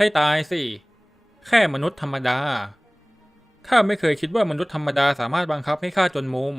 ให้ตายสิ แค่มนุษย์ธรรมดา ข้าไม่เคยคิดว่ามนุษย์ธรรมดาสามารถบังคับให้ข้าจนมุม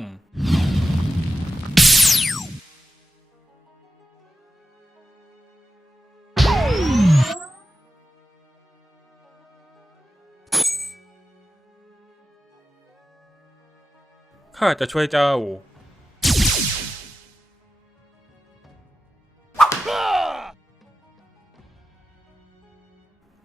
ข้าจะช่วยเจ้า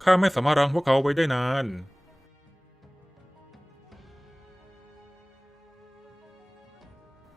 ข้าไม่สามารถรั้งพวกเขาไว้ได้นาน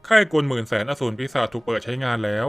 ค่ายกลหมื่นแสนอสูรปีศาจถูกเปิดใช้งานแล้ว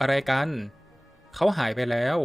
อะไรกัน เขาหายไปแล้ว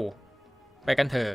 ไปกันเถอะ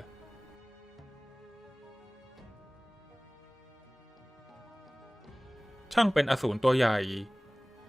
ช่างเป็นอสูรตัวใหญ่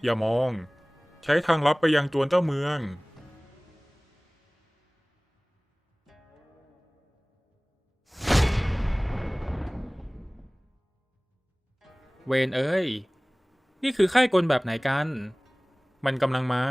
อย่ามอง ใช้ทางลับไปยังจวนเจ้าเมือง เวนเอ้ย นี่คือค่ายกลแบบไหนกัน มันกำลังมา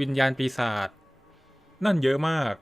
วิญญาณปีศาจ นั่นเยอะมาก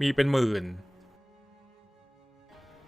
มีเป็นหมื่น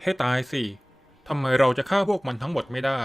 ให้ตายสิ ทำไมเราจะฆ่าพวกมันทั้งหมดไม่ได้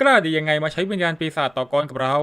กล้าดียังไงมาใช้วิญญาณปีศาจต่อกรกับเรา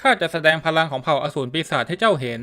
ข้าจะแสดงพลังของเผ่าอสูรปีศาจให้เจ้าเห็น